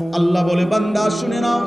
আল্লাহ বলে, বান্দা, শুনে নাও।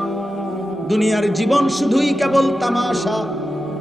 দুনিয়ার জীবন শুধুই কেবল তামাশা,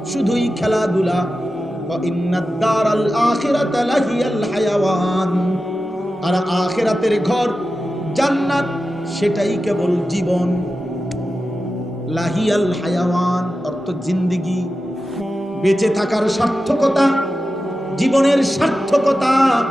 শুধুই খেলাধুলা। আখেরাতের ঘর জান্নাত, সেটাই কেবল জীবন। অর্থ বেঁচে থাকার সার্থকতা, জীবনের সার্থকতা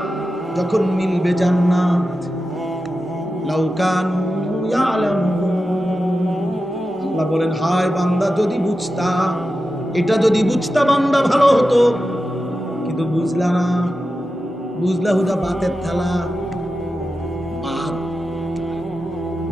যখন মিলবে জান্নাত। লাউকান আল্লাহ বলেন, হায় বান্দা, যদি বুঝতা, এটা যদি বুঝতা বান্দা ভালো হতো। কিন্তু বুঝলা না। বুঝলা হুদা বাতের থালা। ভাত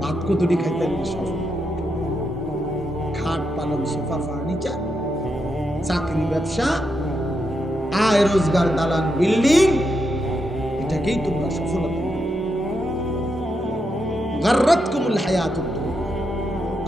ভাত কতটি খাইতে সব। খাট, পালং, সোফা, ফার্নিচার, চাকরি, ব্যবসা, আয় রোজগার, দালান, বিল্ডিং, এটাকেই তোমরা সফলতা। গার্রাত কুমুল হায়াত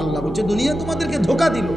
আল্লাহ বলছে, দুনিয়া তোমাদেরকে ধোকা দিল।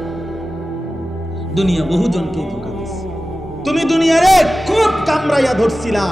দুনিয়া বহুজনকে ধোকা দিছে। তুমি দুনিয়ারে খুব কামড়াইয়া ধরছিলা,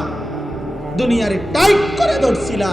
দুনিয়ারে টাইট করে ধরছিলা।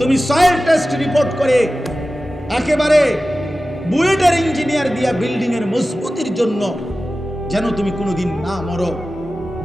তুমি সয়েল টেস্ট রিপোর্ট করে একেবারে বুয়েটের ইঞ্জিনিয়ার দিয়া বিল্ডিং এর মজবুতির জন্য যেন তুমি কোনোদিন না মরো,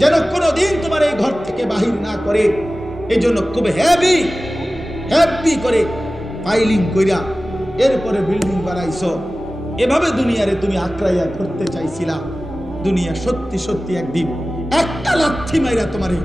যেন কোনোদিন তোমার এই ঘর থেকে বাহির না করে এই জন্য খুব হেভি হেভি করে ফাইলিং কইরা এরপরে বিল্ডিং বানাইছো। এভাবে দুনিয়ারে তুমি আক্রাইয়া ধরতে চাইছিলা। দুনিয়া সত্যি সত্যি একদিন একটা লাথি মাইরা তোমারে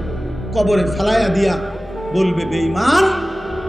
কবরে ফেলাইয়া দিয়া বলবে, বেঈমান,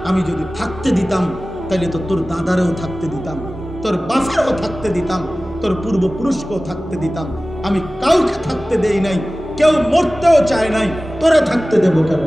আমি যদি থাকতে দিতাম তাহলে তো তোর দাদারেও থাকতে দিতাম, তোর বাফেরও থাকতে দিতাম, তোর পূর্বপুরুষকেও থাকতে দিতাম। আমি কাউকে থাকতে দেই নাই, কেউ মরতেও চায় নাই, তোরে থাকতে দেবো কেন?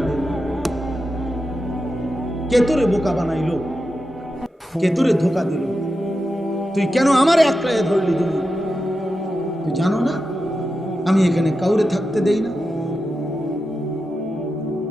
কে তোরে বোকা বানাইলো? কে তোরে ধোকা দিল? তুই কেন আমার একলায় ধরলি তুমি? তুই জানো না? আমি এখানে কাউরে থাকতে দেই না।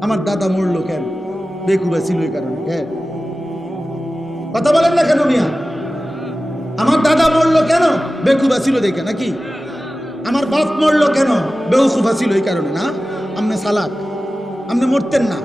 আমার দাদা মরলো কেন? বেকুবা ছিল এই কারণে কেন কথা বলেন না কেন মিয়া? আমার দাদা মরলো কেন? বেকুবা ছিল দেখে নাকি? আমার বাপ মরলো কেন? বেউকুফা ছিল এই কারণে না? আপনি সালাক আপনি মরতেন না।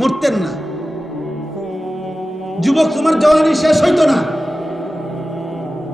মরতেন না। যুবক, তোমার জওয়ানি শেষ হইতো না।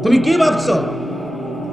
তুমি কি ভাবছ?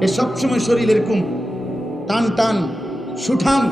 এ সবসময় শরীর এরকম টান টান, সুঠাম,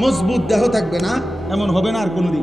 মজবুত দেহ থাকবে না? এমন হবে না আর কোনোদিন।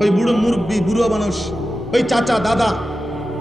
ওই বুড়ো মুরব্বী, বুড়ো মানুষ, ওই চাচা, দাদা,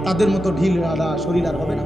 তাদের মতো ঢিল রাধা শরীর আর হবে না।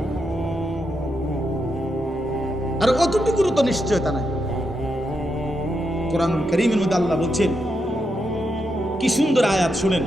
আর অতটুকুরও তো নিশ্চয়তা নাই। কোরআনুল করিমের মধ্যে আল্লাহ বলছেন কি সুন্দর আয়াত শুনেন।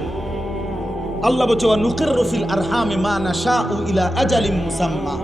আল্লাহ ওয়া নুকের রফিল আরহামে মা নাশা ও ইলা আজালিম মুসাম্মা।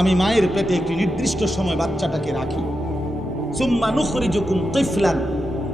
আমি মায়ের পেটে একটি নির্দিষ্ট সময় বাচ্চাটাকে রাখি। সুম্মা নুখরিজুকুম তিফলান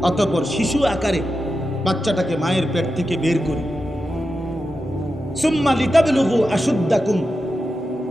অতঃপর শিশু আকারে বাচ্চাটাকে মায়ের পেট থেকে বের করি। সুম্মা লিতাবলুগু আশুদ্দাকুম,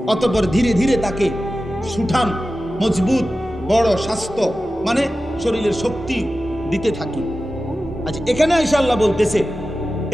অতপর ধীরে ধীরে তাকে সুঠাম, মজবুত, বড়, স্বাস্থ্য মানে শরীরের শক্তি দিতে থাকি। আচ্ছা এখানে আল্লাহ বলতেছে,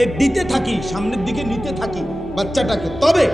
এ দিতে থাকি, সামনের দিকে নিতে থাকি বাচ্চাটাকে। তবে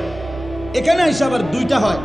এখানে আইসা আবার দুইটা হয়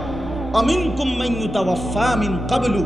অমিন কুমিন কাবলু।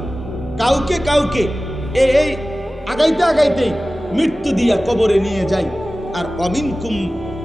কাউকে কাউকে এ এই আগাইতে আগাইতে মৃত্যু দিয়া কবরে নিয়ে যাই, আর অমিন কুম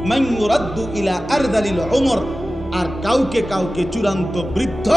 মাইনুরাদ্দু ইলা আরদালিল ওমর আর কাউকে কাউকে চূড়ান্ত বৃদ্ধ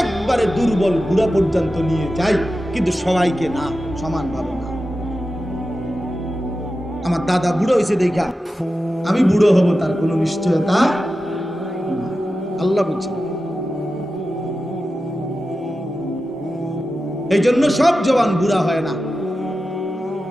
একবারে দুর্বল বুড়া পর্যন্ত নিয়ে যায় কিন্তু সবাইকে না, সমানভাবে। আমার দাদা বুড়ো হয়েছে দেখা। আমি বুড়ো হব, তার কোনো নিশ্চয়তা আল্লাহ বলছে। এই জন্য সব জবান বুড়া হয় না।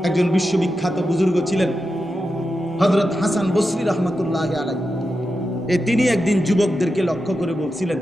একজন বিশ্ববিখ্যাত বুজুর্গ ছিলেন হজরত হাসান বসরি রহমতুল্লাহ আলাই এ তিনি একদিন যুবকদেরকে লক্ষ্য করে বলছিলেন,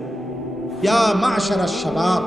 ইয়া মা মাশারা শাবাব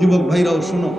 যুবক ভাইরাও শোনো।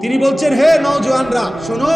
তিনি বলছেন, হে নওজোয়ানরা, শোনো।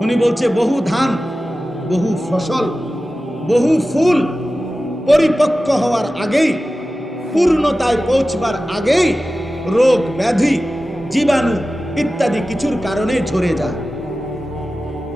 উনি বলছে, বহু ধান, বহু ফসল, বহু ফুল পরিপক্ক হওয়ার আগেই, পূর্ণতায় পৌঁছবার আগেই রোগ, ব্যাধি, জীবাণু ইত্যাদি কিছুর কারণে ঝরে যায়।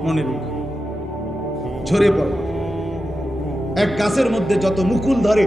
মনে রেখো, ঝরে পড়ে। এক গাছের মধ্যে যত মুকুল ধরে,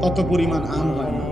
তত পরিমাণ আম হয় না।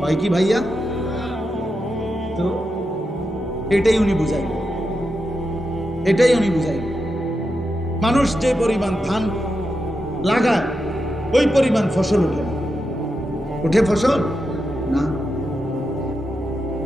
হয় কি ভাইয়া? তো এটাই উনি বুঝাই। এটাই উনি বুঝাই। মানুষ যে পরিমাণ ধান লাগায়, ওই পরিমাণ ফসল ওঠে না। ওঠে ফসল? না।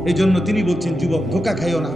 এই জন্য তিনি বলছেন, যুবক, ধোকা খাইও না।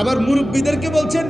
আবার মুরব্বীদেরকে বলছেন,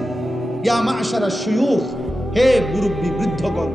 ইয়া মাশারা শুয়ুখ, হে মুরব্বী বৃদ্ধগণ,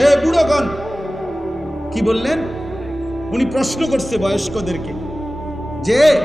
হে বুড়োগণ। কি বললেন? উনি প্রশ্ন করছে বয়স্কদেরকে। যে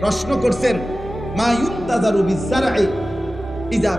প্রশ্ন করছেন, মা ইজা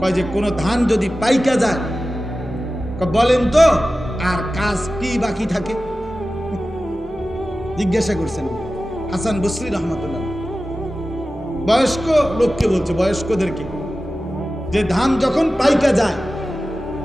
কয় যে, কোনো ধান যদি পাইকা যায় বলেন তো, আর কাজ কি বাকি থাকে? জিজ্ঞাসা করছেন হাসান বসরি রহমতুল্লাহ। বয়স্ক লোককে বলছে, বয়স্কদেরকে, যে ধান যখন পাইকা যায়,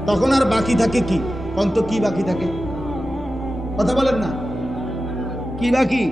তখন আর বাকি থাকে কি? অন্ত কি বাকি থাকে? কথা বলেন না। কি বাকি?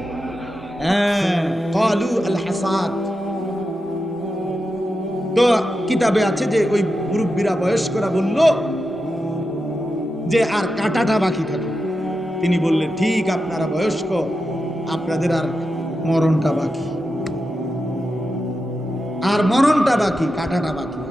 কলু আল হাসাদ। তো কিতাবে আছে যে ওই মুরব্বীরা বয়স্করা বলল যে, আর কাটাটা বাকি থাকে। তিনি বললেন, ঠিক, আপনারা বয়স্ক, আপনাদের আর মরণটা বাকি। আর মরণটা বাকি, কাটাটা বাকি।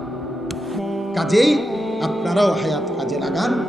কাজেই আপনারাও হায়াত কাজে লাগান।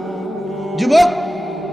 যুবক,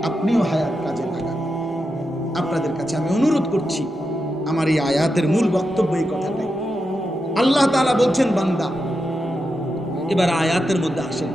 আপনিও হায়াত কাজে লাগান। আপনাদের কাছে আমি অনুরোধ করছি আমার এই আয়াতের মূল বক্তব্য এই কথাটাই। আল্লাহ তাআলা বলছেন, বান্দা, এবার আয়াতের মধ্যে আসেন।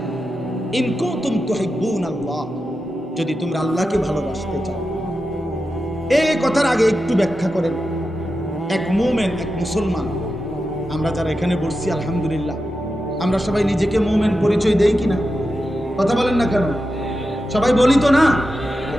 ইনকো তুম তুহিব্বুন আল্লাহ, যদি তোমরা আল্লাহকে ভালোবাসতে চাও। এই কথার আগে একটু ব্যাখ্যা করেন। এক মোমেন, এক মুসলমান, আমরা যারা এখানে বসছি, আলহামদুলিল্লাহ, আমরা সবাই নিজেকে মোমেন পরিচয় দেই কিনা? কথা বলেন না কেন? সবাই বলি তো না?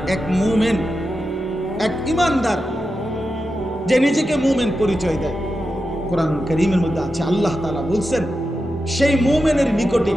এক মুমেন, এক ইমানদার যে নিজেকে মুমেন পরিচয় দেয়। কোরআন করিমের মধ্যে আছে, আল্লাহ তাআলা বলছেন, সেই মুমেনের নিকটে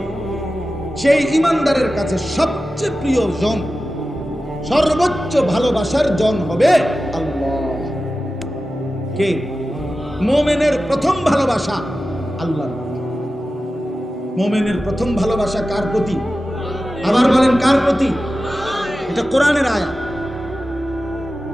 সেই ইমানদারের কাছে সবচেয়ে প্রিয় জন, সর্বোচ্চ ভালোবাসার জন হবে আল্লাহ। কে? মোমেনের প্রথম ভালোবাসা আল্লাহ মোমেনের প্রথম ভালোবাসা কার প্রতি? আবার বলেন কার প্রতি? এটা কোরআনের আয়া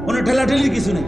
কোনো ঠেলাঠেলির কিছু নেই।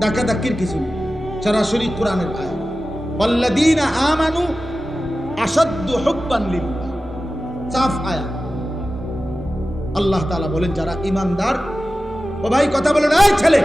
ডাকা ডাকির কিছু নেই। সরাসরি কোরআনের আল্লাহ তাআলা বলেন, যারা ইমানদার ও ভাই, কথা বলে না, এই ছেলে!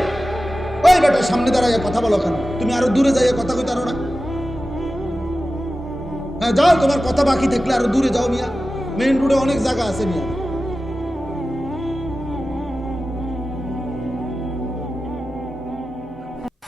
ওই বেটা, সামনে দাঁড়াইয়া কথা বলো কেন? তুমি আরও দূরে যাইয়া কথা কইতে পারো না? হ্যাঁ যাও, তোমার কথা বাকি থাকলে আরও দূরে যাও মিয়া। মেইন রোডে অনেক জায়গা আছে মিয়া।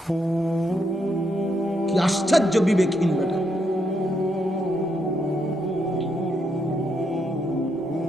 কি আশ্চর্য বিবেকহীন বেটা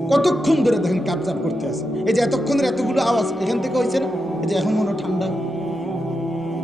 কতক্ষণ ধরে দেখেন কাবজাব করতে আছে? এই যে এতক্ষণ ধরে এতগুলো আওয়াজ এখান থেকে হয়েছে না? এই যে এখন মনে ঠান্ডা।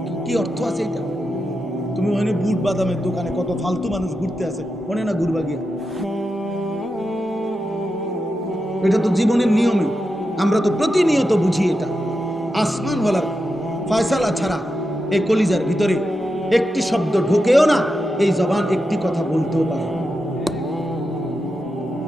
কি- কি অর্থ আছে এটা? তুমি ওখানে বুট বাদামের দোকানে কত ফালতু মানুষ ঘুরতে আছে মনে না ঘুরবা গিয়া? এটা তো জীবনের নিয়মে আমরা তো প্রতিনিয়ত বুঝি এটা। আসমানওয়ালার ফয়সালা ছাড়া এই কলিজার ভিতরে একটি শব্দ ঢোকেও না, এই জবান একটি কথা বলতেও পারে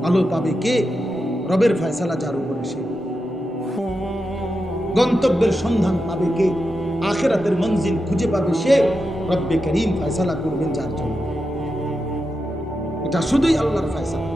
আলো পাবে কে? রবের ফয়সালা যার উপরে সে। গন্তব্যের সন্ধান পাবে কে? আখেরাতের মঞ্জিল খুঁজে পাবে সে? রব্বে করিম ফয়সালা করবেন যার জন্য। এটা শুধুই আল্লাহর ফয়সালা।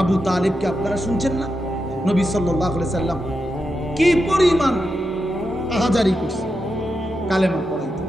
আবু তালেবকে আপনারা শুনছেন না? নবী সাল্লাহ সাল্লাম কি পরিমাণ আহাজারি করছে। কালেমা পড়াইতে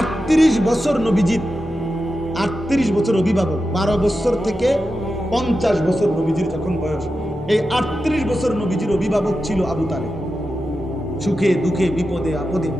আটত্রিশ বছর নবীজিৎ আটত্রিশ বছর অভিভাবক, বারো বছর থেকে পঞ্চাশ বছর নবীজির যখন বয়স, এই আটত্রিশ বছর নবীজির অভিভাবক ছিল আবু তালে সুখে, দুঃখে, বিপদে, আপদে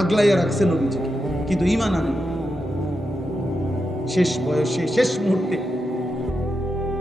আগলাইয়া রাখছে নবীজিকে, কিন্তু ইমান আনেন শেষ বয়সে, শেষ মুহূর্তে,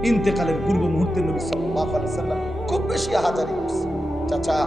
ইন্তেকালের পূর্ব মুহূর্তে নবী সাল্লাল্লাহু আলাইহি সাল্লাম খুব বেশি করছে। চাচা,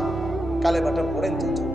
কালেমাটা পড়েন চাচা।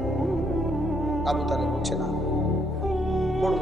আবু তালেব বলছে, না পড়ব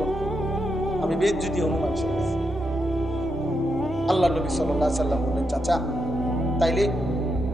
আমি বেদ যদি অনুমান শিখেছি আল্লাহ নবী সাল্লাহ সাল্লাম বললেন, চাচা, তাইলে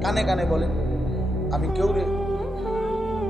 কানে কানে বলেন, আমি কেউ রে,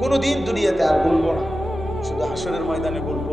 কোনোদিন দুনিয়াতে আর বলব না। শুধু হাসরের ময়দানে বলব,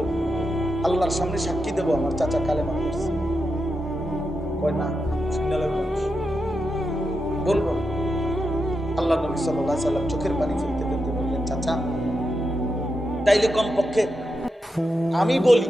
আল্লাহর সামনে সাক্ষী দেবো আমার চাচা কালেমা করছে কয়, না, সিগন্যালের মানুষ। বলব। আল্লাহ নবী সাল্লাহ সাল্লাম চোখের পানি ফেলতে ফেলতে বললেন, চাচা তাইলে কমপক্ষে আমি বলি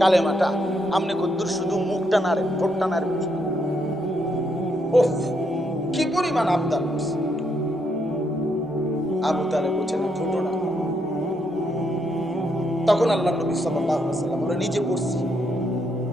কালেমাটা আমনে কদ্দুর শুধু মুখটা নাড়েন ঠোঁটটা ওফ কি পরিমাণ আবদার আবু তালে বলছে, না ঠোঁটো না। তখন আল্লাহ নবী সাল্লাহ সাল্লাম বলে, নিজে পড়ছি।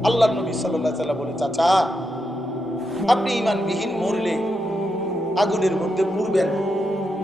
আল্লাহ নবী সাল্লাহ সাল্লাম বলে, চাচা, আপনি ইমানবিহীন মরলে আগুনের মধ্যে পুড়বেন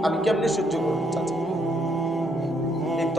আমি কেমনে সহ্য করব, চাচা?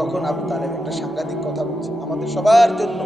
তখন আবু তালেব একটা সাংঘাতিক কথা বলছে। আমাদের সবার জন্য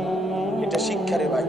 এটা শিক্ষারে ভাই।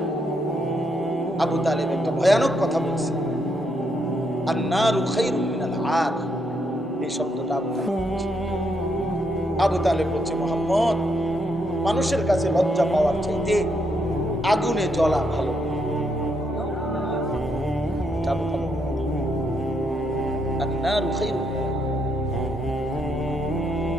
আবু তালেব একটা ভয়ানক কথা বলছে। আন্নারু খাইরুম মিনাল আগ এই শব্দটা আবু তালেব বলছে। আবু তালেব বলছে, মোহাম্মদ, মানুষের কাছে লজ্জা পাওয়ার চাইতে আগুনে জ্বলা ভালো। এটা আবু তালেব বলছে।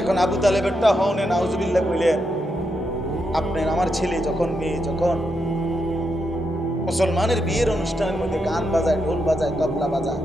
এখন আবু তালেবেরটা হনে নাউজুবিল্লাহ কইলেন আপনার আমার ছেলে যখন, মেয়ে যখন, মুসলমানের বিয়ের অনুষ্ঠানের মধ্যে গান বাজায়, ঢোল বাজায়, তবলা বাজায়,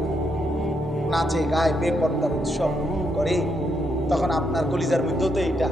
নাচে, গায় বেপর্দার উৎসব করে, তখন আপনার কলিজার মধ্যেও তো এইটা।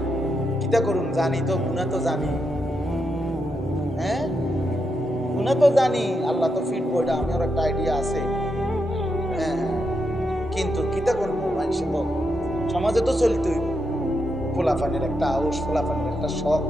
কিতা করুন, জানি তো গুণা তো জানি। হ্যাঁ? গুণা তো জানি, আল্লাহ তো ফিট বইটা আমার একটা আইডিয়া আছে। হ্যাঁ হ্যাঁ। কিন্তু কিতা করব, মানুষ সমাজে তো চলতে হইব ফোলাফানের একটা আউস ফোলাফানের একটা শখ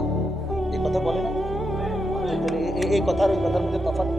এই কথা বলে না? এই কথার ওই কথার মধ্যে তফাৎ?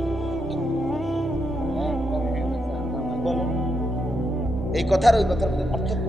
হ্যাঁ, এই কথার ওই কথার মধ্যে পার্থক্য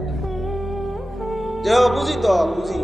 বুঝি তো বুঝি।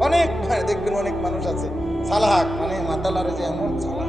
অনেক মানে দেখবেন অনেক মানুষ আছে সালাহাক মানে মাতালারে যে এমন সালাহ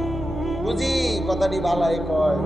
বুঝি কথাটি ভালাই কয়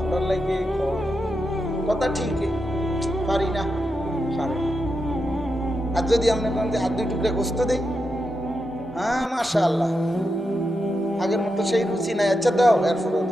আপনার কয়? কথা ঠিকই পারি না না। আর যদি আপনি কোন যে হাত দুই টুকরে গোস্ত দেই? হ্যাঁ মাশা আল্লাহ আগের মতো সেই রুচি নাই। আচ্ছা দাও, এরপরেও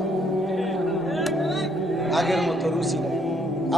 আগের মতো রুচি নাই।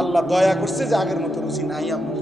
আল্লাহ দয়া করছে যে আগের মতো রুচি নাই আমার।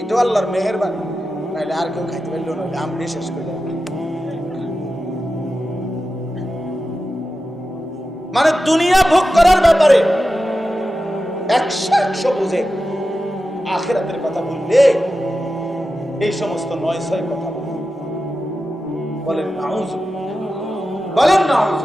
এটাও আল্লাহর মেহেরবানি। নাহলে আর কেউ খাইতে পারল না আমি শেষ করে মানে দুনিয়া ভোগ করার ব্যাপারে একশো একশো বুঝে। আখেরাতের কথা বললে এই সমস্ত নয় ছয় কথা বলে বলেন নাউজ বলেন নাউজ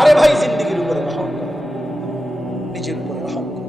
আরে ভাই, জিন্দিগির উপরে রহম করো। নিজের উপরে রহম করো।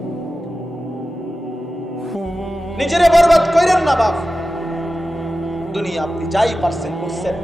নিজেরে বরবাদ করেন না বাপ। দুনিয়া আপনি যাই পারছেন করছেন,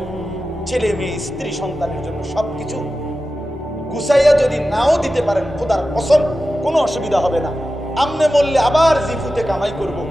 ছেলে মেয়ে, স্ত্রী সন্তানের জন্য সবকিছু গুছাইয়া যদি নাও দিতে পারেন, খোদার কসম, কোনো অসুবিধা হবে না। আমনে মরলে আবার জিফুতে কামাই করব।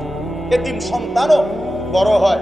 এতিম সন্তানও বড় হয়।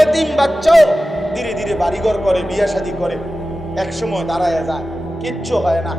এতিম বাচ্চাও ধীরে ধীরে বাড়িঘর করে বিয়া শাদি করে। এক সময় দাঁড়ায় যায়। কিচ্ছু হয় না।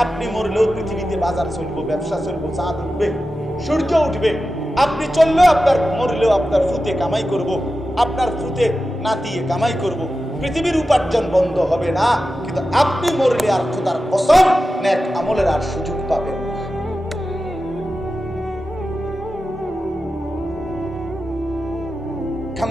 আপনি মরলেও পৃথিবীতে বাজার চলবো, ব্যবসা চলবো, চাঁদ উঠবে, সূর্য উঠবে। আপনি চললেও আপনার, মরলেও আপনার ফুতে কামাই করব। আপনার ফুতে নাতিয়ে কামাই করব। পৃথিবীর উপার্জন বন্ধ হবে না। কিন্তু আপনি মরলে আর খোদার কসম, নেক আমলের আর সুযোগ পাবেন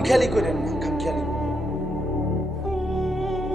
খামখেয়ালি করেন না, খামখেয়ালি।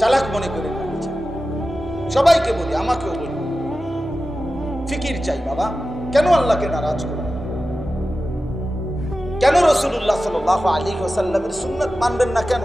চালাক মনে করেন না সবাইকে বলি, আমাকেও বলি। ফিকির চাই, বাবা। কেন আল্লাহকে নারাজ করবেন কেন রসুল্লাহ সাল আলী ওসাল্লামের সুন্নত মানবেন না কেন?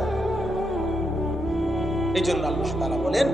এই জন্য আল্লাহ তালা বলেন,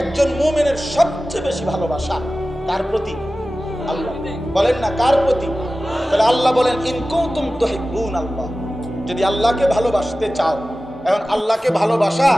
একজন মোমেনের সবচেয়ে বেশি ভালোবাসা কার প্রতি? আল্লাহ। বলেন না কার প্রতি? তাহলে আল্লাহ বলেন ইনকুতুম তুহিব্বুন আল্লাহ যদি আল্লাহকে ভালোবাসতে চাও, এখন আল্লাহকে ভালোবাসা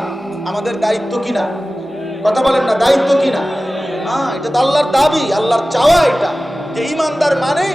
আমাদের দায়িত্ব কিনা? কথা বলেন না, দায়িত্ব কিনা? হ্যাঁ এটা তো আল্লাহর দাবি, আল্লাহর চাওয়া এটা। যে ইমানদার মানে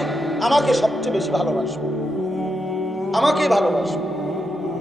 আমাকে সবচেয়ে বেশি ভালোবাসবে। আমাকেই ভালোবাসবে।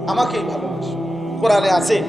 আমাকেই ভালোবাসবে। কোরআনে আছে,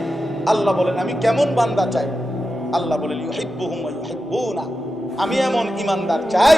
আল্লাহ বলেন, আমি কেমন বান্দা চাই? আল্লাহ বলেন ইউহিব্বুনা। আমি এমন ইমানদার চাই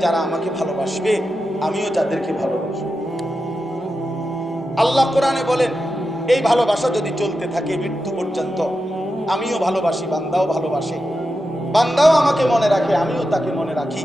যারা আমাকে ভালোবাসবে, আমিও যাদেরকে ভালোবাসবো। আল্লাহ কোরআনে বলেন, এই ভালোবাসা যদি চলতে থাকে মৃত্যু পর্যন্ত, আমিও ভালোবাসি, বান্দাও ভালোবাসে। বান্দাও আমাকে মনে রাখে, আমিও তাকে মনে রাখি।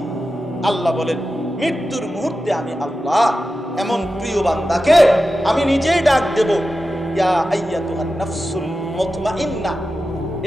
আল্লাহ বলেন, মৃত্যুর মুহূর্তে আমি আল্লাহ, এমন প্রিয় বান্দাকে আমি নিজেই ডাক দেব। ইয়া আইয়াতুহান নাফসুল মুতমাইন্না,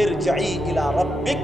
ইরজাই ইলা রাব্বিক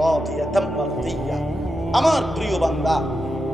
রাদিয়াতাম মারদিয়া আমার প্রিয় বান্দা,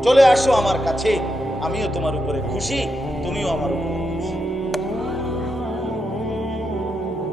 চলে আসো আমার কাছে, আমিও তোমার উপরে খুশি, তুমিও আমার উপরে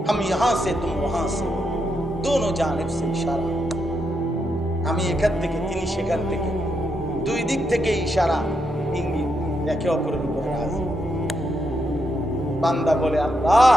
हम यहाँ से तुम वहां से दोनों জানিব से ইশারা আমি এখান থেকে তিনি সেখান থেকে দুই দিক থেকে ইশারা ইঙ্গিত একে অপরের উপরে রাজি বান্দা বলে আল্লাহ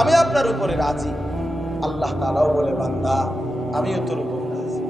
আমি আপনার উপরে রাজি আল্লাহ তাআলাও বলে বান্দা আমিও তোর উপরে রাজি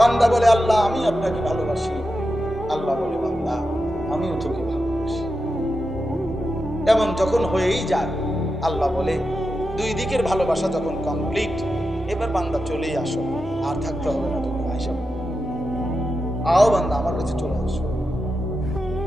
বান্দা বলে আল্লাহ আমি আপনাকে ভালোবাসি আল্লাহ বলে বান্দা আমিও তোকে ভালোবাসি এমন যখন হয়েই যায় আল্লাহ বলে, দুই দিকের ভালোবাসা যখন কমপ্লিট এবার বান্দা চলেই আসো, আর থাকতে হবে না তুমি আইসা আও বান্দা, আমার কাছে চলে আসো।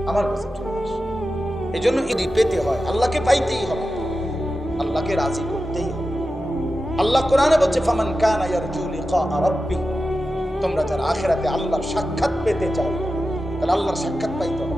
আমার কাছে চলে আসো। এই জন্য ইদি পেতে হয়, আল্লাহকে পাইতেই হবে। আল্লাহকে রাজি করতেই হবে। আল্লাহ কোরআনে বলছে, ফামান কানা রাব্বি। তোমরা যারা আখেরাতে আল্লাহর সাক্ষাৎ পেতে চাও, তাহলে আল্লাহর সাক্ষাৎ পাইতে হবে।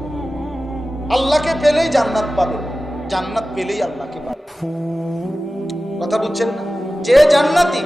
আল্লাহকে পেলেই জান্নাত পাবে। জান্নাত পেলেই আল্লাহকে পাবে। কথা বুঝছেন না? যে জান্নাতি,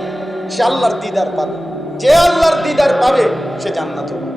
সে আল্লাহর দিদার পাবে। যে আল্লাহর দিদার পাবে, সে জান্নাত হবে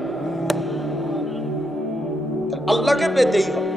আল্লাহকে পেতেই হবে।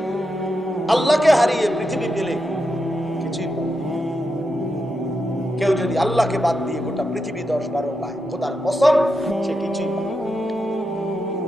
আল্লাহকে হারিয়ে পৃথিবী পেলে কিছুই কেউ যদি আল্লাহকে বাদ দিয়ে গোটা পৃথিবী দশ বারো পায়, খোদার কসম, সে কিছুই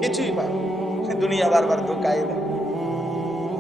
কিছুই পায় দুনিয়া বারবার ধোকায় দেয়।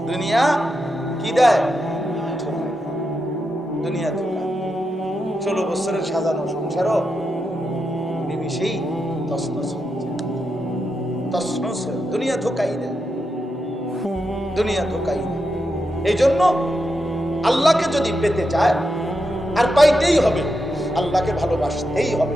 দুনিয়া কি দেয়। দুনিয়া ধোকা ষোলো বছরের সাজানো সংসারও নিমিশেই তসনস। তসনস দুনিয়া ধোকাই দেয়। দুনিয়া ধোকাই দেয়। এই জন্য আল্লাহকে যদি পেতে চায়, আর পাইতেই হবে। আল্লাহকে ভালোবাসতেই হবে।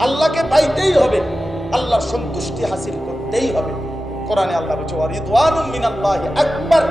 আল্লাহকে পাইতেই হবে। আল্লাহর সন্তুষ্টি হাসিল করতেই হবে। কোরআনে আল্লাহ বলছে, ওয়ারিদওয়ানুম মিনাল্লাহি আকবার।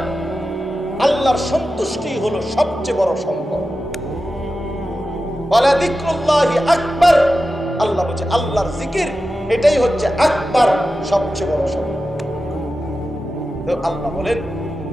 আল্লাহর সন্তুষ্টি হলো সবচেয়ে বড় সম্পদ। আল্লাহ বলছে এটাই হচ্ছে সবচেয়ে বড় আল্লাহ বলেন,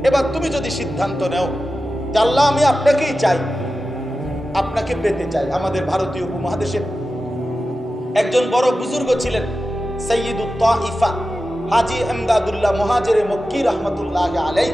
এবার তুমি যদি সিদ্ধান্ত নেও আমি আপনাকেই চাই, আপনাকে পেতে চাই আমাদের ভারতীয় উপমহাদেশের একজন বড় বুজুর্গ ছিলেন সৈয়দুল তাইফা হাজি এমদাদুল্লাহ মহাজের মক্কি রহমতুল্লাহ আলাই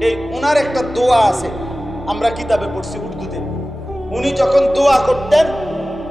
এই ওনার একটা দোয়া আছে, আমরা কিতাবে পড়ছি উর্দুতে। উনি যখন দোয়া করতেন,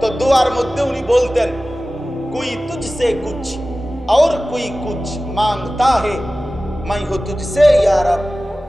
তো দোয়ার মধ্যে উনি বলতেন, কুই তুঝসে কুচ আর কুই কুছ মাংতা হে মাই হো তুঝসে ইয়ারব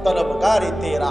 তলবগারে তেরা।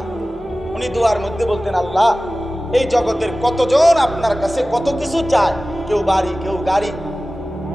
উনি দোয়ার মধ্যে বলতেন, আল্লাহ, এই জগতের কতজন আপনার কাছে কত কিছু চায়? কেউ বাড়ি, কেউ গাড়ি,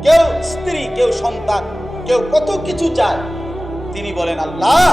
কেউ স্ত্রী, কেউ সন্তান, কেউ কত কিছু চায়? তিনি বলেন, আল্লাহ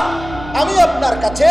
আমি আপনার কাছে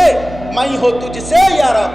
মাই হো তুঝসে ইয়া রব।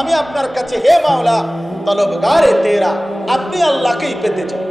আমি আপনার কাছে, হে মাওলা, তলবগারে তেরা। আপনি আল্লাহকেই পেতে চান।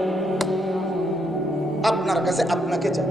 আপনার কাছে আপনাকে চাই।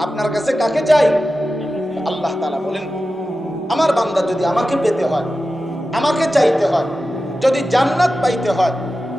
আপনার কাছে কাকে চাই? আল্লাহ তালা বলেন, আমার বান্দা যদি আমাকে পেতে হয়, আমাকে চাইতে হয়, যদি জান্নাত পাইতে হয়,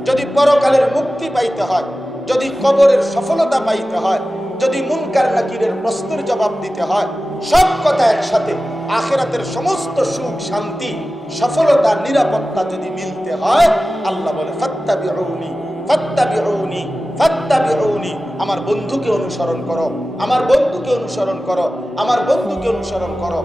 যদি পরকালের মুক্তি পাইতে হয়, যদি কবরের সফলতা পাইতে হয়, যদি মুনকার, নাকিরের প্রশ্নের জবাব দিতে হয় সব কথা একসাথে। আখেরাতের সমস্ত সুখ, শান্তি, সফলতা, নিরাপত্তা যদি মিলতে হয়, আল্লাহ বলে, ফাত্তাবিউনি ফাত্তাবিউনি ফাত্তাবিউনি। আমার বন্ধুকে অনুসরণ করো, আমার বন্ধুকে অনুসরণ করো, আমার বন্ধুকে অনুসরণ করো।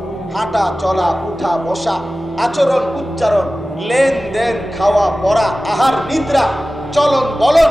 হাঁটা, চলা, উঠা, বসা, আচরণ, উচ্চারণ, লেনদেন, খাওয়া, পড়া, আহার, নিদ্রা, চলন, বলন,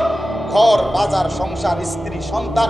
ঘর, বাজার, সংসার, স্ত্রী, সন্তান,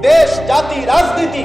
দেশ, জাতি, রাজনীতি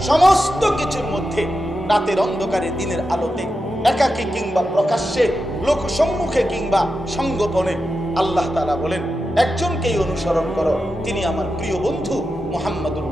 সমস্ত কিছুর মধ্যে রাতের অন্ধকারে দিনের আলোতে একাকী কিংবা প্রকাশ্যে লোক সম্মুখে কিংবা সংগোপনে আল্লাহ তালা বলেন, একজনকেই অনুসরণ করো। তিনি আমার প্রিয় বন্ধু মোহাম্মদুর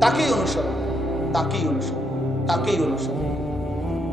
তাকেই অনুসরণ তাকেই অনুসরণ তাকেই অনুসরণ।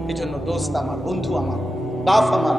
এই জন্য দোস্ত আমার, বন্ধু আমার, বাপ আমার,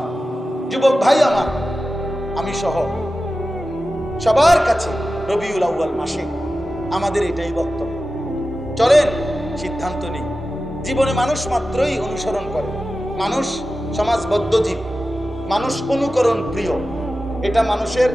যুবক ভাই আমার, আমি সহ সবার কাছে রবিউল আউ্য়াল মাসে আমাদের এটাই বক্তব্য। চলেন, সিদ্ধান্ত নেই। জীবনে মানুষ মাত্রই অনুসরণ করে। মানুষ সমাজবদ্ধ জীব। মানুষ অনুকরণ প্রিয়। এটা মানুষের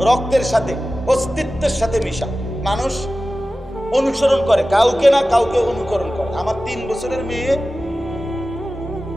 রক্তের সাথে, অস্তিত্বের সাথে মিশা। মানুষ অনুসরণ করে, কাউকে না কাউকে অনুকরণ করে। আমার তিন বছরের মেয়ে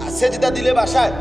সেজদা দিলে বাসায়।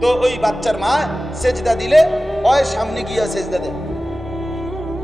তো ওই বাচ্চার মা সেজদা দিলে হয়, সামনে গিয়া সেজদা দেয়।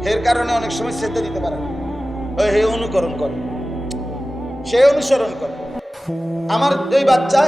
এর কারণে অনেক সময় সেজদা দিতে পারে হে অনুকরণ করে। সে অনুসরণ করে। আমার এই বাচ্চা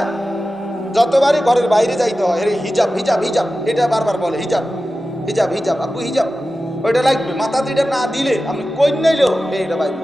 যতবারই ঘরের বাইরে যাইতে হয় আরে হিজাব হিজাব হিজাব, এটা বারবার বলে, হিজাব হিজাব হিজাব আপু হিজাব, ওইটা লাগবে। মাথা দিটা না দিলে আমি কই নাইলো এইটা বাইরে।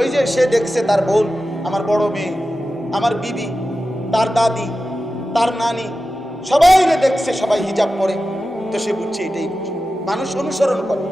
ওই যে সে দেখছে তার বোন, আমার বড় মেয়ে, আমার বিবি, তার দাদি, তার নানি সবাই দেখছে, সবাই হিজাব পরে। তো সে বুঝছে এটাই বুঝে। মানুষ অনুসরণ করে।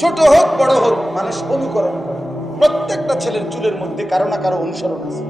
ছোট হোক, বড় হোক, মানুষ অনুকরণ করে। প্রত্যেকটা ছেলের চুলের মধ্যে কারও না কারও অনুসরণ আছে।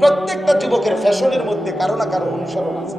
প্রত্যেকটা যুবকের ফ্যাশনের মধ্যে কারও না কারও অনুসরণ আছে।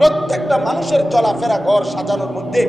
প্রত্যেকটা মানুষের চলাফেরা, ঘর সাজানোর মধ্যে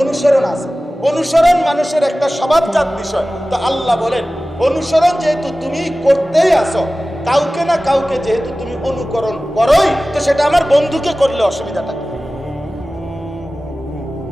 অনুসরণ আছে। অনুসরণ মানুষের একটা স্বভাবজাত বিষয়। তো আল্লাহ বলেন, অনুসরণ যেহেতু তুমি করতেই আসো কাউকে না কাউকে যেহেতু তুমি অনুকরণ করোই, তো সেটা আমার বন্ধুকে করলে অসুবিধাটা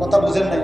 কথা বুঝেন নাই?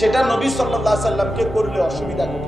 সেটা নবী সাল্লাহ সাল্লামকে করলে অসুবিধা কি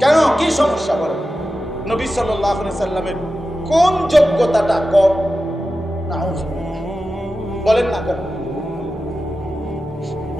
কেন? কি সমস্যা বলে নবী সাল্লামের কোন যোগ্যতাটা কম। বলেন না কেন?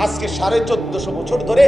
আজকে সাড়ে চোদ্দশো বছর ধরে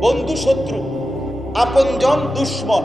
বন্ধু শত্রু, আপনজন দুশ্মন,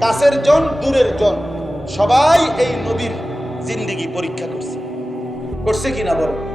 কাছের জন, দূরের জন, সবাই এই নবীর জিন্দিগি পরীক্ষা করছে। করছে কিনা বলো?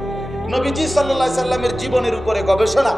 নবীজি সাল্লাহ সাল্লামের জীবনের উপরে গবেষণা।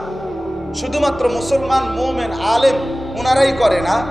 শুধুমাত্র মুসলমান, মোমেন, আলেম ওনারাই করে না।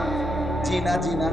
জিনা জিনা।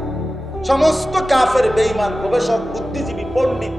সমস্ত কাফের বেইমান গবেষক, বুদ্ধিজীবী, পণ্ডিত,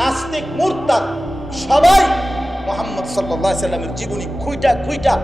নাস্তিক, মুরতাদ, সবাই মোহাম্মদ সাল্লাহ সাল্লামের জীবনী খুইটা খুইটা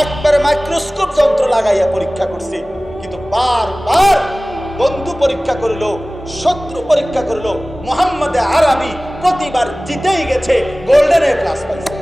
একবারে মাইক্রোস্কোপ যন্ত্র লাগাইয়া পরীক্ষা করছে। কিন্তু বারবার বন্ধু পরীক্ষা করল শত্রু পরীক্ষা করলো মোহাম্মদে আরবি প্রতিবার জিতেই গেছে গোল্ডেন এ প্লাস পাইছে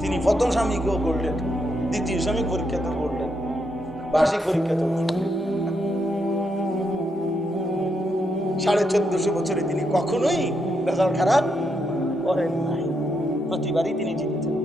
তিনি প্রথম স্বামীকেও গোল্ডেন দ্বিতীয় স্বামী পরীক্ষাতেও গোল্ডেন বার্ষিক পরীক্ষাতেও golden। সাড়ে চোদ্দশো বছরে তিনি কখনোই রেজাল্ট খারাপ করেন নাই প্রতিবারই তিনি জিতেছেন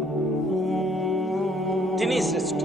তিনি শ্রেষ্ঠ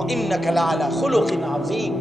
وإنك لعلى خلق عظيم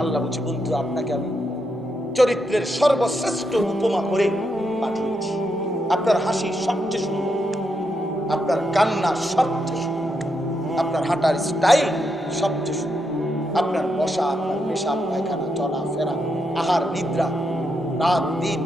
আল্লাহ বলছে, বন্ধু, আপনাকে আমি চরিত্রের সর্বশ্রেষ্ঠ উপমা করে পাঠিয়েছি। আপনার হাসি সবচেয়ে সুন্দর, আপনার কান্না সবচেয়ে সুন্দর, আপনার হাঁটার স্টাইল সবচেয়ে সুন্দর, আপনার বসা আপনার পেশাব, পায়খানা, চলা, ফেরা, আহার, নিদ্রা, রাত, দিন,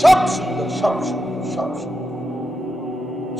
সব সুন্দর সব সুন্দর সব সুন্দর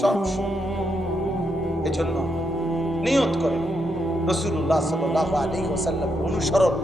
সব সুন্দর। এজন্য নিয়ত করেন রসুল্লাহ সাল্লাহ আলী ওসাল্লাম অনুসরণ,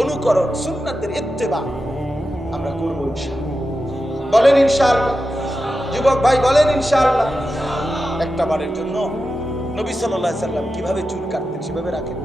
অনুকরণ, সুন্নাতের ইত্তেবা আমরা করব ইনশাআল্লাহ। বলেন ইনশাআল্লাহ। যুবক ভাই, বলেন ইনশাআল্লাহ। একটা বারের জন্য নবী সাল্লাহ সাল্লাম কীভাবে চুল কাটতেন সেভাবে রাখেন।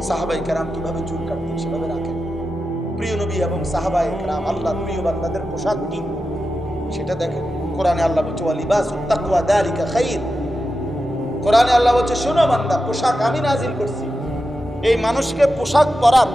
সাহাবাই কারাম কীভাবে চুল কাটতেন সেভাবে রাখেন। প্রিয় নবী এবং সাহাবাই কারাম, আল্লাহ প্রিয় বান্দাদের পোশাক কি? সেটা দেখেন। কোরআনে আল্লাহ বলছে ওয়ালিবাস তাকওয়া দালিকা কোরআনে আল্লাহ বলছে, শোনো বান্দা, পোশাক আমি নাজিল করছি। এই মানুষকে পোশাক পরার।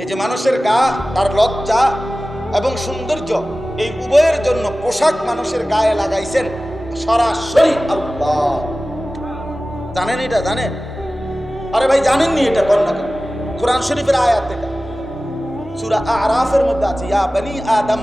এই যে মানুষের গা, তার লজ্জা এবং সৌন্দর্য, এই উভয়ের জন্য পোশাক মানুষের গায়ে লাগাইছেন সরাসরি আল্লাহ। জানেন এটা? জানেন? আরে ভাই, জানেননি এটা? কর না কেন? কোরআন শরীফের আয়াত এটা। সূরা আরাফের মধ্যে আছে, ইয়া বনি আদম,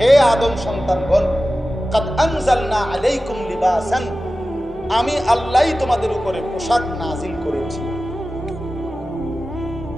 হে আদম সন্তানগণ, কাদ আনজালনা আলাইকুম লিবাসান আমি আল্লাহই তোমাদের উপরে পোশাক নাজিল করেছি।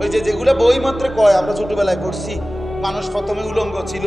ওই যে যেগুলো বই মাত্র কয়, আমরা ছোটবেলায় পড়ছি, মানুষ প্রথমে উলঙ্গ ছিল,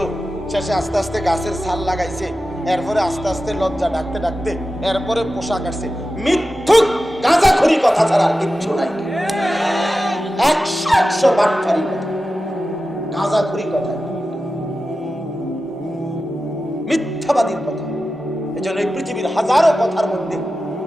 শেষে আস্তে আস্তে গাছের ছাল লাগাইছে, এরপরে আস্তে আস্তে লজ্জা ডাকতে ডাকতে, এরপরে পোশাক আসছে। মিথ্যুক গাঁজাখড়ি কথা ছাড়া আর কিচ্ছু নাই। একশো একশো বাটফারি কথা গাঁজাখড়ি কথা। মিথ্যাবাদীর কথা। জন্য এই পৃথিবীর হাজারো কথার মধ্যে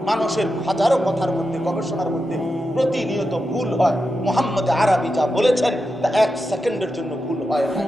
মানুষের হাজারো কথার মধ্যে, গবেষণার মধ্যে প্রতিনিয়ত ভুল হয়। মোহাম্মদ আরবি যা বলেছেন, তা এক সেকেন্ডের জন্য ভুল হয় না।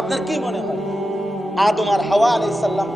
আপনার কি মনে হয়? আদম আর হাওয়া আলাইসাল্লাম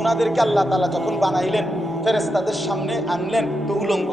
ওনাদেরকে আল্লাহ তালা যখন বানাইলেন ফেরেস্তাদের সামনে আনলেন, তো উলঙ্গ।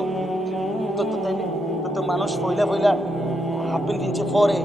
তো তো তাইলে তো মানুষ ফইলা ফইলা হাফ প্যান্ট কিনছে পরে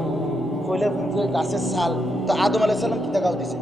ফইলা কিনছে গাছের সাল তো আদম আলাইসাল্লাম কি দেখাও দিছে?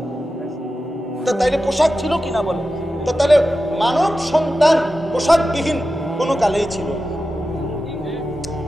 তো তাইলে পোশাক ছিল কিনা বলে তো তাহলে মানব সন্তান পোশাকবিহীন কোনো কালেই ছিল।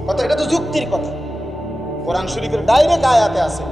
কথা, এটা তো যুক্তির কথা। কোরআন শরীফের ডাইরেক্ট আয়াতে আছে।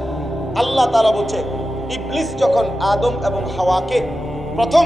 আল্লাহ তাআলা বলছে, ইবলিস যখন আদম এবং হাওয়াকে প্রথম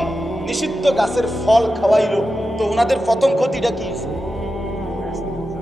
নিষিদ্ধ গাছের ফল খাওয়াইল, তো ওনাদের প্রথম ক্ষতিটা কি?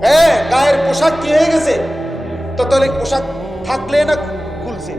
হ্যাঁ গায়ের পোশাক কি হয়ে গেছে? তো তাহলে পোশাক থাকলে না খুলছে?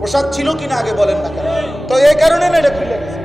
পোশাক ছিল কিনা আগে বলেন না কেন? তো এই কারণে না এটা খুলে গেছে?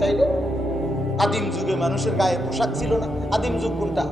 তাইলে? আদিম যুগে মানুষের গায়ে পোশাক ছিল না। আদিম যুগ কোনটা?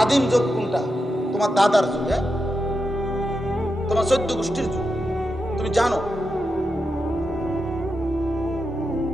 আদিম যুগ কোনটা? তোমার দাদার যুগ হ্যাঁ? তোমার চোদ্দ গোষ্ঠীর যুগ। তুমি জানো?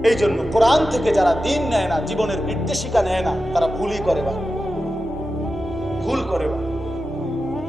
এই জন্য কোরআন থেকে যারা দিন নেয় না, জীবনের নির্দেশিকা নেয় না, তারা ভুলই করে বা। ভুল করে বা।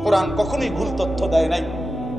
কোরআন কখনোই ভুল তথ্য দেয় নাই।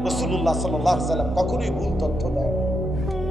রসুল্লাহ সাল্লাম কখনোই ভুল তথ্য দেয়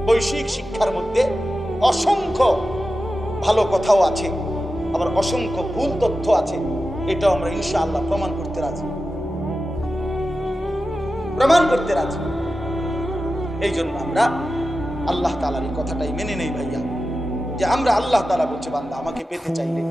বৈশ্বিক শিক্ষার মধ্যে অসংখ্য ভালো কথাও আছে, আবার অসংখ্য ভুল তথ্য আছে, এটাও আমরা ইনশাআল্লাহ প্রমাণ করতে রাজি। প্রমাণ করতে রাজি। এই জন্য আমরা আল্লাহ তালার এই কথাটাই মেনে নেই ভাইয়া, যে আমরা আল্লাহ তালা বলছে, বান্দা, আমাকে পেতে চাইলে,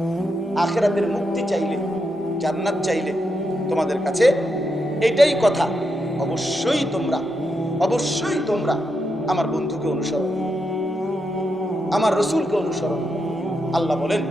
আখেরাতের মুক্তি চাইলে, জান্নাত চাইলে তোমাদের কাছে এটাই কথা। অবশ্যই তোমরা অবশ্যই তোমরা আমার বন্ধুকে অনুসরণ। আমার রসুলকে অনুসরণ। আল্লাহ বলেন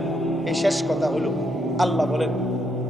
এই শেষ কথা হলো। আল্লাহ বলেন,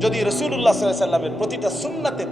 যদি রসুল্লাহ সাল্লামের প্রতিটা সুন্নাতের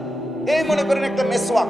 এই মনে করেন একটা মেসওয়াক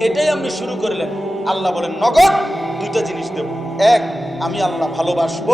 এটাই আপনি শুরু করলেন, আল্লাহ বলেন, নগদ দুইটা জিনিস দেব। এক, আমি আল্লাহ ভালোবাসবো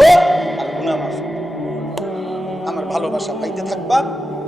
আর গুনা মাফ আমার ভালোবাসা পাইতে থাকবা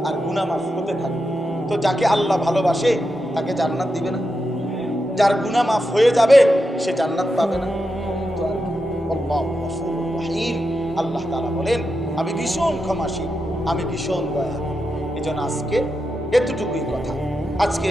আর গুনা মাফ হতে থাকবে। তো যাকে আল্লাহ ভালোবাসে, তাকে জান্নাত দিবে না। যার গুনা মাফ হয়ে যাবে, সে জান্নাত পাবে না। আল্লাহ বলেন, আমি ভীষণ ক্ষমাশীল, আমি ভীষণ দয়া এই জন্য আজকে এতটুকুই কথা। আজকে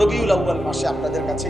রবিউল আউ্বাল মাসে আপনাদের কাছে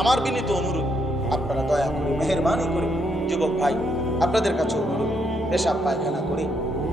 আমার বিনীত অনুরোধ, আপনারা দয়া করে, মেহরবানি করে, যুবক ভাই, আপনাদের কাছে অনুরোধ, পেশাব পায়খানা করে,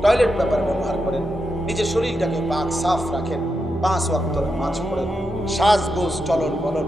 টয়লেট পেপার ব্যবহার করেন, নিজের শরীরটাকে পাক, সাফ রাখেন, পাঁচ ওয়াক্ত নামাজ পড়েন সাজগোজ চলন বলন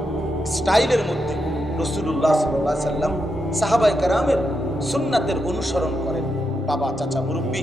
স্টাইলের মধ্যে রসুল্লাহ সাল্লাহ সাল্লাম সাহাবাই কারামের সুন্নাতের অনুসরণ করেন। বাবা, চাচা, মুরব্বী,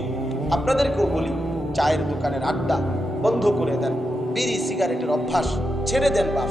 আপনাদেরকেও বলি, চায়ের দোকানের আড্ডা বন্ধ করে দেন। বিড়ি, সিগারেটের অভ্যাস ছেড়ে দেন বাপ।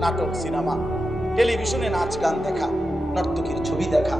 নাটক, সিনেমা, টেলিভিশনে নাচ, গান দেখা, নর্তকীর ছবি দেখা।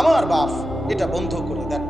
আমার বাপ এটা বন্ধ করে দেন।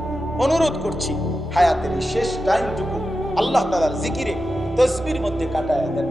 অনুরোধ করছি, হায়াতের শেষ টাইমটুকু আল্লাহ তালার জিকিরে তসবির মধ্যে কাটায় দেন,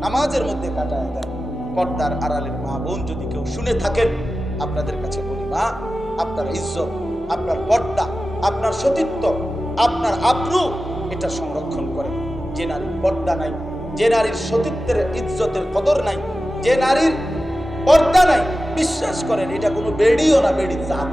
নামাজের মধ্যে কাটায় দেন। পর্দার আড়ালের মা বোন যদি কেউ শুনে থাকেন, আপনাদের কাছে বলি, মা আপনার ইজ্জত, আপনার পর্দা, আপনার সতীত্ব, আপনার আব্রু এটা সংরক্ষণ করেন যে নারীর পর্দা নাই, যে নারীর সতীত্বের ইজ্জতের কদর নাই, যে নারীর পর্দা নাই, বিশ্বাস করেন, এটা কোনো বেডিও না, বেডির জাত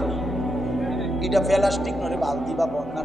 এটা প্লাস্টিক নয় বালতি বা বন্যা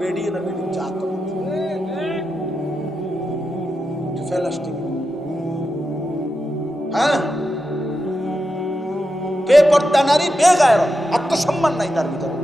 বেডিও না, বেডির জাত প্লাস্টিক। হ্যাঁ? বেপর্দা নারী বেগায়ের আত্মসম্মান নাই তার ভিতরে।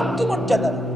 আত্মমর্যাদা নাই।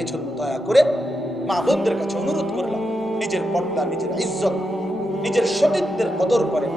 এই জন্য দয়া করে মা বোনদের কাছে অনুরোধ করলাম, নিজের পর্দা, নিজের ইজ্জত, নিজের সতীত্বের কদর করে,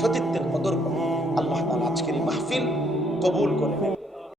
সতীত্বের কদর করে। আল্লাহ তালা আজকের এই মাহফিল কবুল করে নেন।